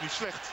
niet slecht.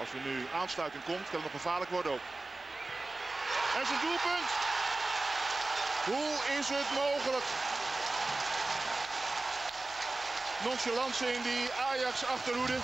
Als er nu aansluiting komt, kan het nog gevaarlijk worden ook. En zijn doelpunt. Hoe is het mogelijk? Nonchalance in die Ajax achterhoede.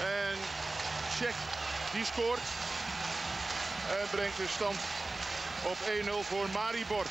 En Check die scoort. En brengt de stand op 1-0 voor Maribor.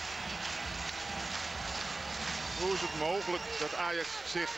Hoe is het mogelijk dat Ajax zich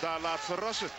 daar laat verrassen?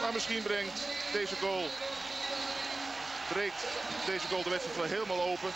Maar misschien brengt deze goal, breekt deze goal de wedstrijd wel helemaal open.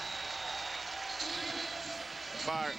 Maar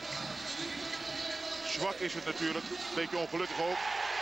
zwak is het natuurlijk. Beetje ongelukkig ook.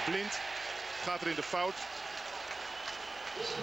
Blind gaat er in de fout.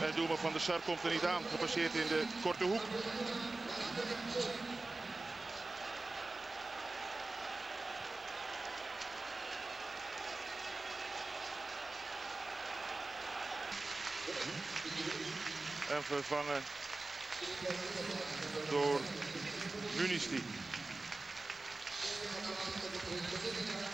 En doelman van de Sar komt er niet aan. Gepasseerd in de korte hoek. En vervangen door Munisti.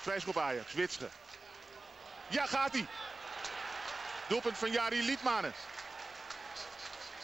Vrijschop Ajax, Witsche. Ja, gaat hij. Doelpunt van Jari Liedmanen.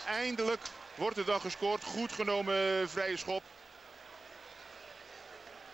Eindelijk wordt er dan gescoord. Goed genomen vrije schop.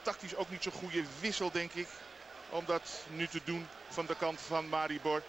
Tactisch ook niet zo'n goede wissel, denk ik. Om dat nu te doen van de kant van Maribor.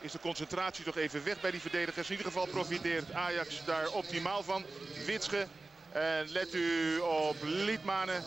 Is de concentratie toch even weg bij die verdedigers. In ieder geval profiteert Ajax daar optimaal van. Witsche. En let u op Liedmanen.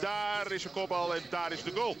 Daar is de kopbal en daar is de goal.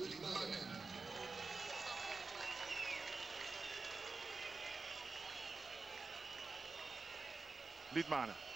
Liedmanen.